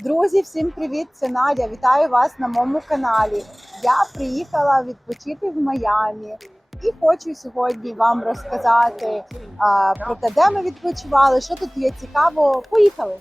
Друзі, всім привіт! Це Надя. Вітаю вас на моєму каналі. Я приїхала відпочити в Майамі і хочу сьогодні вам розказати а, про те, де ми відпочивали, що тут є цікаво. Поїхали!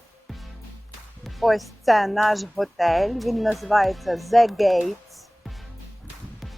Ось це наш готель. Він називається The Gates.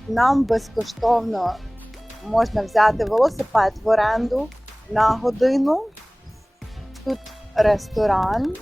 Нам безкоштовно можна взяти велосипед в оренду на годину. Тут ресторан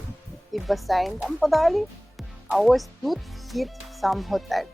і басейн там подалі. А ось тут вхід в сам готель.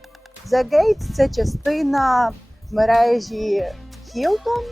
The Gates – це частина мережі Hilton,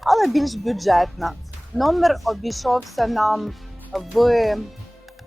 але більш бюджетна. Номер обійшовся нам в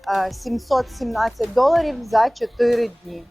е, 717 доларів за 4 дні.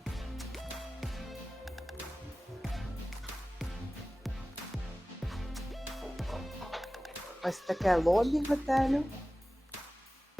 Ось таке лобі готелю.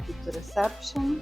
Тут ресепшн.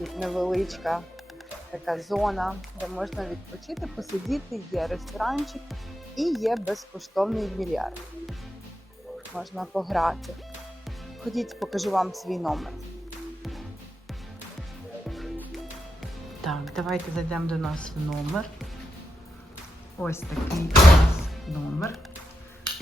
Тут невеличка така зона, де можна відпочити, посидіти, є ресторанчик і є безкоштовний більярд. Можна пограти. Ходіть, покажу вам свій номер. Так, давайте зайдемо до нас в номер. Ось такий у нас номер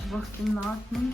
двохкімнатний.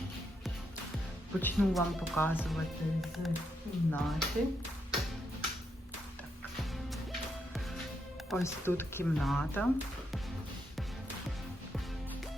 Почну вам показувати з кімнати. Ось тут кімната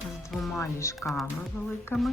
з двома ліжками великими.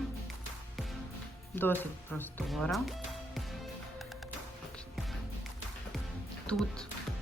Досить простора. Тут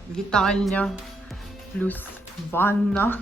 вітальня плюс ванна.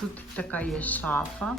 Тут така є шафа.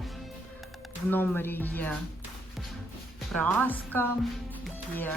В номері є праска, є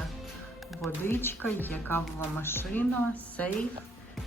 водичка, є кавова машина, сейф,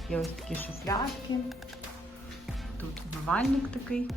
є ось такі шуфлядки. Тут умивальник такий.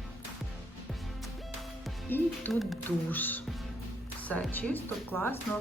І тут душ. Все чисто, класно.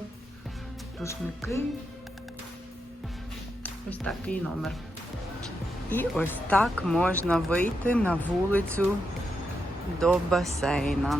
Рушники. Ось такий номер. І ось так можна вийти на вулицю до басейна.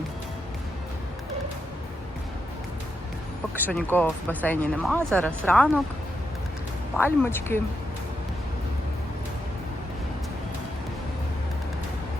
Поки що нікого в басейні нема, зараз ранок, пальмочки.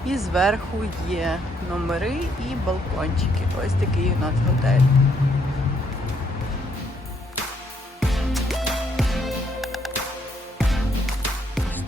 І зверху є номери і балкончики. Ось такий у нас готель.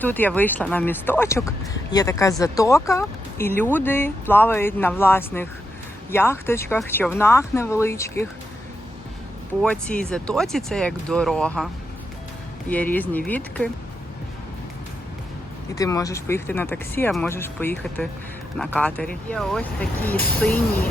Тут я вийшла на місточок, є така затока, і люди плавають на власних яхточках, човнах невеличких. По цій затоці це як дорога. Є різні відки. І ти можеш поїхати на таксі, а можеш поїхати на катері. Є ось такі сині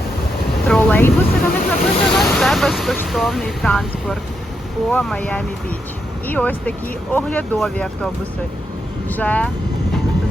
тролейбуси, на них написано. Це безкоштовний транспорт по Майамі Біч. І ось такі оглядові автобуси вже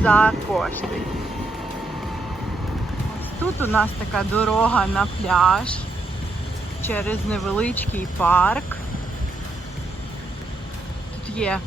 за кошти. Ось тут у нас така дорога на пляж через невеличкий парк. Тут є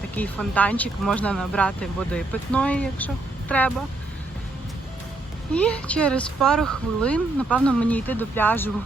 такий фонтанчик, можна набрати води питної, якщо треба. І через пару хвилин, напевно, мені йти до пляжу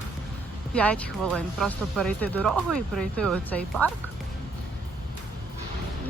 5 хвилин. Просто перейти дорогу і пройти оцей парк.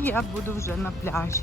І я буду вже на пляжі.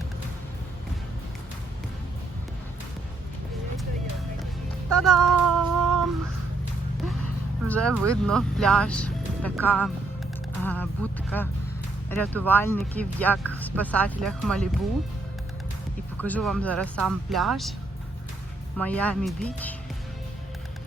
Та-дам! Вже видно пляж. Така а, будка рятувальників, як в спасателях Малібу. І покажу вам зараз сам пляж. Майамі Біч.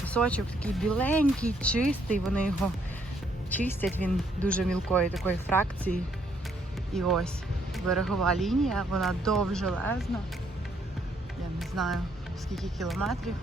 Пісочок такий біленький, чистий, вони його чистять, він дуже мілкої такої фракції. І ось берегова лінія, вона довжелезна. Я не знаю скільки кілометрів.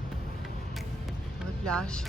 Але пляж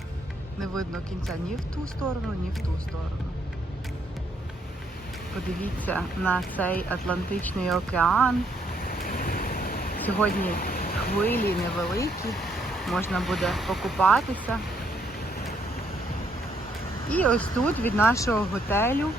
не видно кінця ні в ту сторону, ні в ту сторону. Подивіться на цей Атлантичний океан. Сьогодні хвилі невеликі, можна буде покупатися. І ось тут від нашого готелю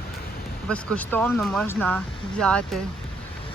безкоштовно можна взяти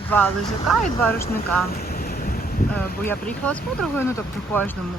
два лежака і два рушника. Е, Бо я приїхала з подругою, ну тобто кожному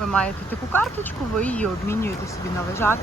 Ви маєте таку карточку, ви її обмінюєте собі на лежак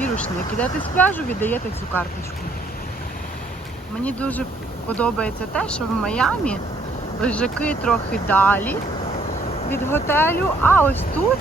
і рушник. Ідете з пляжу, віддаєте цю карточку. Мені дуже подобається те, що в Майамі лежаки трохи далі від готелю, а ось тут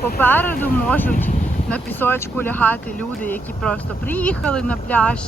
попереду можуть на пісочку лягати люди, які просто приїхали на пляж.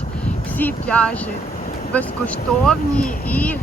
Всі пляжі безкоштовні і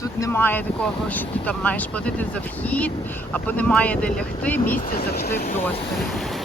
тут немає такого, що ти там маєш платити за вхід або немає де лягти, місце завжди в просторі.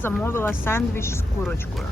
Замовила сендвіч з курочкою.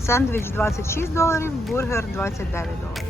Сендвіч 26 доларів, бургер 29 доларів.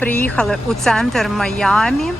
Приїхали у центр Майамі.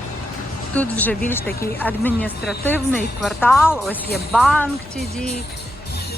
Тут вже більш такий адміністративний квартал. Ось є банк TD.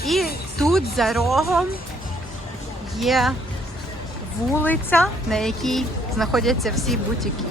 І тут за рогом є вулиця, на якій знаходяться всі бутіки.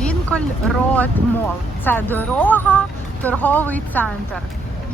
Лінкольн Род Мол. Це дорога, торговий центр.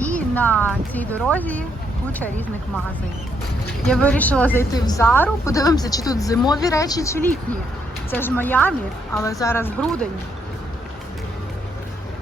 І на цій дорозі куча різних магазинів. Я вирішила зайти в Зару, подивимося, чи тут зимові речі, чи літні. Це ж Майамі, але зараз грудень.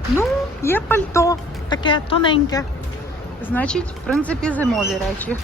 Ну, є пальто, таке тоненьке. Значить, в принципі, зимові речі.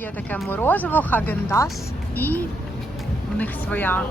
Є таке морозиво, Хагендас, і в них своя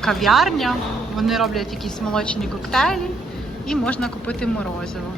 кав'ярня. Вони роблять якісь молочні коктейлі і можна купити морозиво.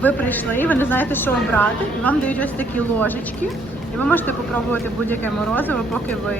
Ви прийшли, ви не знаєте, що обрати, і вам дають ось такі ложечки, і ви можете попробувати будь-яке морозиво, поки ви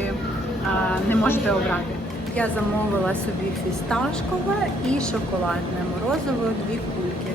а, не можете обрати. Я замовила собі фісташкове і шоколадне морозиво, дві кульки.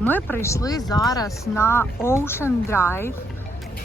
Ми прийшли зараз на Ocean Drive.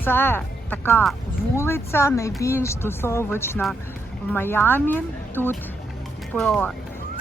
Це така вулиця, найбільш тусовочна в Майамі. Тут по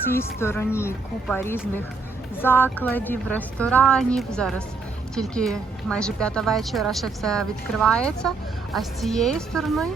цій стороні купа різних закладів, ресторанів. Зараз тільки майже п'ята вечора ще все відкривається. А з цієї сторони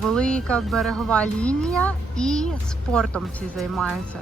велика берегова лінія і спортом всі займаються.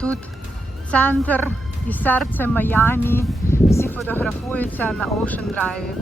Тут центр і серце Майамі. Всі фотографуються на Ocean Drive.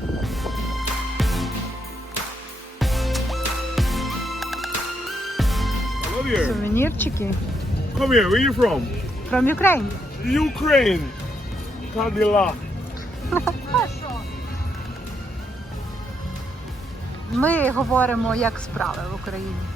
Сувенірчики. Come here. Where you from? From Ukraine. Ukraine. Cadillac. Ми говоримо, як справи в Україні.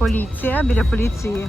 Поліція, біля поліції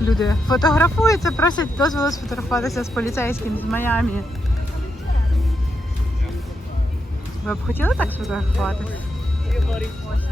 люди фотографуються, просять дозволу сфотографуватися з поліцейським з Майамі. Ви б хотіли так сфотографувати?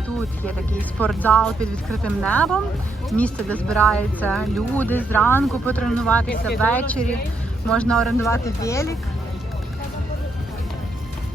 Тут є такий спортзал під відкритим небом, місце, де збираються люди зранку потренуватися ввечері. Можна орендувати велик.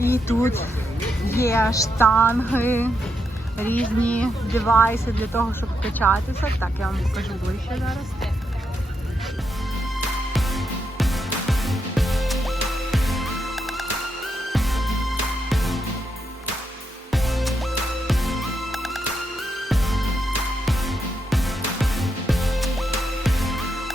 І тут є штанги, різні девайси для того, щоб качатися. Так, я вам покажу ближче зараз.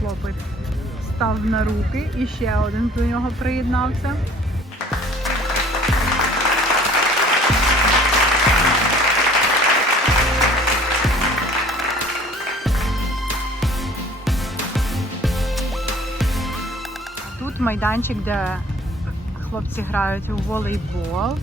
Хлопець став на руки і ще один до нього приєднався. Тут майданчик, де хлопці грають у волейбол.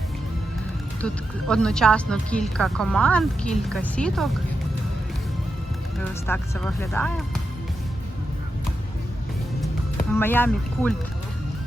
Тут одночасно кілька команд, кілька сіток. І ось так це виглядає. Майамі культ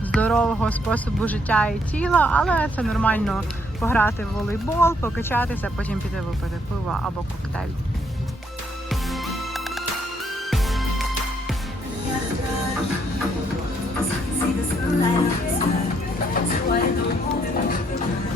здорового способу життя і тіла, але це нормально пограти в волейбол, покачатися, потім піти випити пиво або коктейль.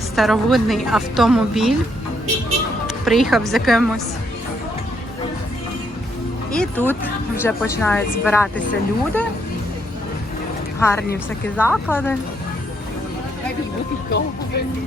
Старовинний автомобіль приїхав за кимось. І тут вже починають збиратися люди. Гарні всякі заклади.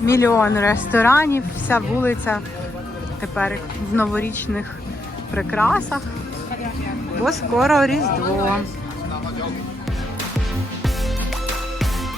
Мільйон ресторанів, вся вулиця тепер в новорічних прикрасах. Бо скоро Різдво.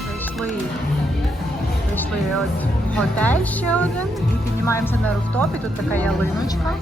Прийшли, прийшли от готель ще один і піднімаємося на руфтопі. Тут така ялиночка.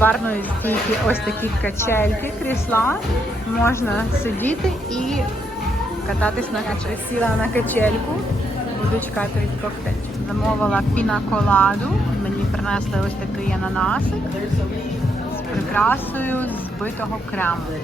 Барної стійки ось такі качельки, крісла. Можна сидіти і кататись на качельці. Сіла на качельку, буду чекати від коктейль. Замовила пінаколаду. Мені принесли ось такий ананасик з прикрасою збитого крему.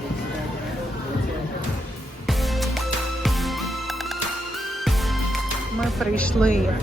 Ми прийшли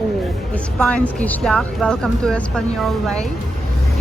у іспанський шлях Welcome to Espanol Way.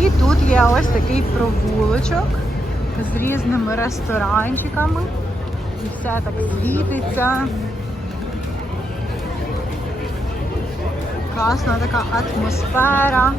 І тут є ось такий провулочок з різними ресторанчиками. І все так світиться. Класна така атмосфера.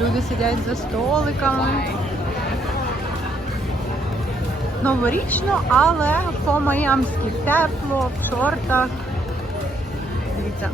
Люди сидять за столиками. Новорічно, але по-майамськи тепло, в шортах. Дивіться,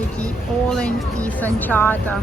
який олень і санчата.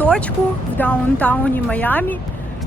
По місточку в даунтауні Майамі.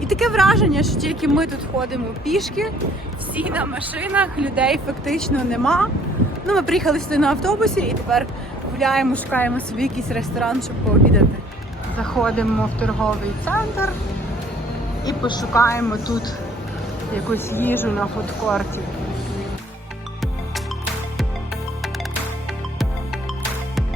І таке враження, що тільки ми тут ходимо пішки, всі на машинах, людей фактично нема. Ну, ми приїхали сюди на автобусі і тепер гуляємо, шукаємо собі якийсь ресторан, щоб пообідати. Заходимо в торговий центр і пошукаємо тут якусь їжу на фудкорті.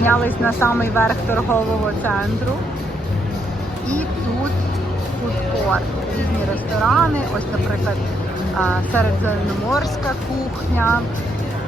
Піднялись на самий верх торгового центру. І тут фудкорт, різні ресторани. Ось, наприклад, середземноморська кухня,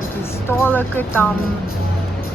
якісь столики, там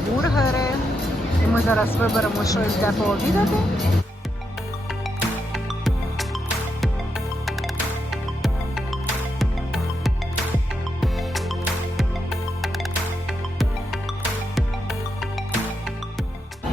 бургери. І ми зараз виберемо щось де пообідати.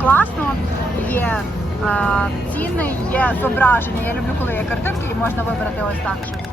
Класно, є е, ціни, є зображення. Я люблю, коли є картинки і можна вибрати ось так щось.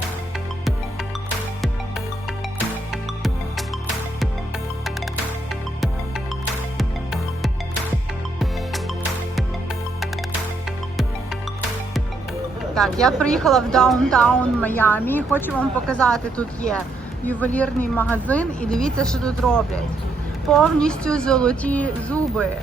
Так, я приїхала в даунтаун Майамі. Хочу вам показати, тут є ювелірний магазин і дивіться, що тут роблять. Повністю золоті зуби.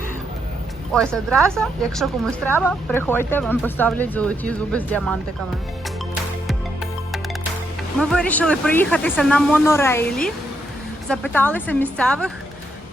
Ось адреса. Якщо комусь треба, приходьте, вам поставлять золоті зуби з діамантиками. Ми вирішили проїхатися на монорейлі. Запиталися місцевих.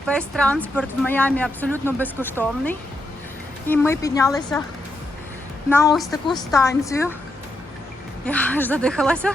Весь транспорт в Майамі абсолютно безкоштовний. І ми піднялися на ось таку станцію. Я аж задихалася.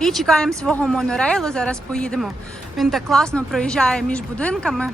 І чекаємо свого монорейлу. Зараз поїдемо. Він так класно проїжджає між будинками.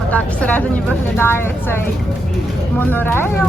Отак всередині виглядає цей монорейл.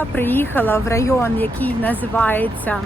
Я приїхала в район, який називається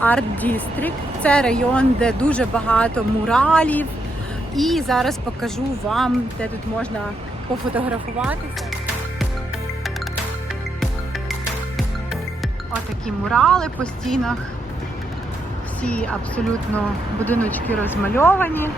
Арт Дістрикт. Це район, де дуже багато муралів. І зараз покажу вам, де тут можна пофотографуватися. Отакі мурали по стінах. Всі абсолютно будиночки розмальовані.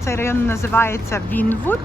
Цей район називається Вінвуд.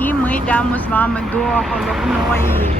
І ми йдемо з вами до головної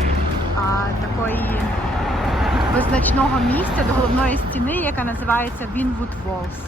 а, такої визначного місця, до головної стіни, яка називається Вінвуд Волс.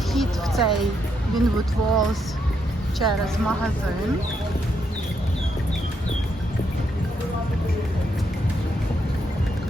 Вхід в цей Вінвуд Волс через магазин.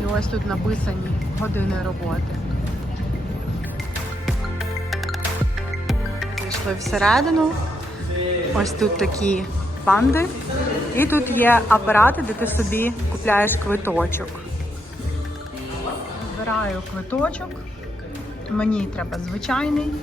І ось тут написані години роботи. Зайшли всередину. Ось тут такі панди. І тут є апарати, де ти собі купляєш квиточок. Збираю квиточок. Мені треба звичайний.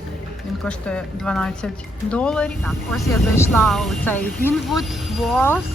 Він коштує 12 доларів. Так, ось я зайшла у цей Вінвуд Волс.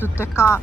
Тут така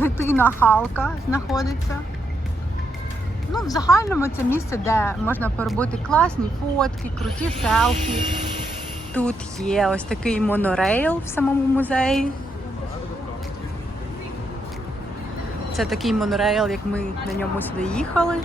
дитина Халка знаходиться. Ну, в загальному це місце, де можна поробити класні фотки, круті селфі. Тут є ось такий монорейл в самому музеї. Це такий монорейл, як ми на ньому сюди їхали.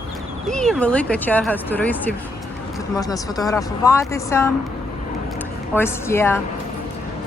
І велика черга з туристів. Тут можна сфотографуватися. Ось є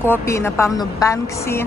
копії, напевно, Бенксі,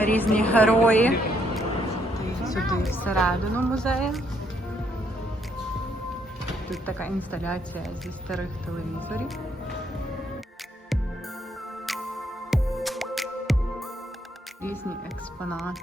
різні герої. Сюди всередину музею. Тут така інсталяція зі старих телевізорів. Різні експонати.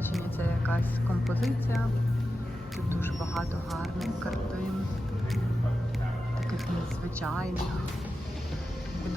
Діти це якась композиція. Тут дуже багато гарних картин, таких незвичайних.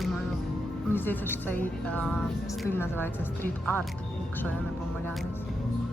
Думаю, мені здається, що цей а, стиль називається стріт арт, якщо я не помиляюсь.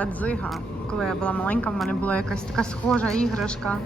Крута дзига. Коли я була маленька, в мене була якась така схожа іграшка.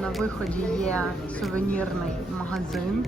На виході є сувенірний магазин.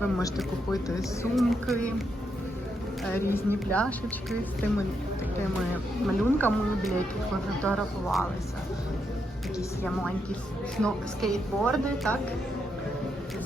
Ви можете купити сумки, різні пляшечки з тими такими малюнками, біля яких ви фотографувалися. Якісь є маленькі скейтборди, так?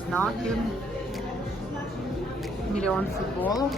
Знаки. Мільйон футболок.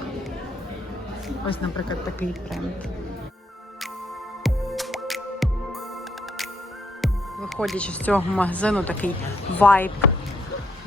Ось, наприклад, такий тренд. Виходячи з цього магазину, такий вайб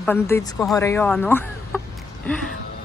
бандитського району.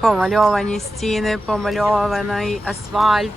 Помальовані стіни, помальований асфальт.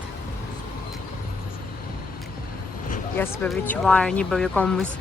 Я себе відчуваю ніби в якомусь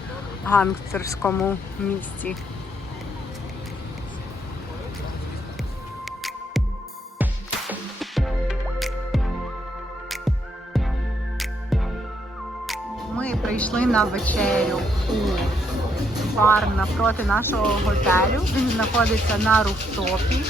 гангстерському місті. Ми прийшли на вечерю у бар напроти нашого готелю. Він знаходиться на руфтопі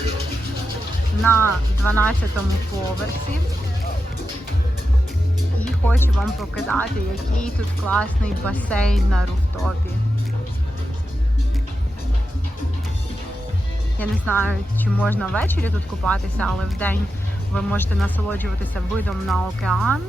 на 12-му поверсі. І хочу вам показати, який тут класний басейн на руфтопі. Я не знаю, чи можна ввечері тут купатися, але вдень ви можете насолоджуватися видом на океан,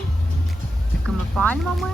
такими пальмами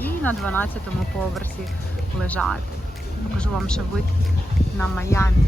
і на 12-му поверсі лежати. Покажу вам ще вид на Майамі.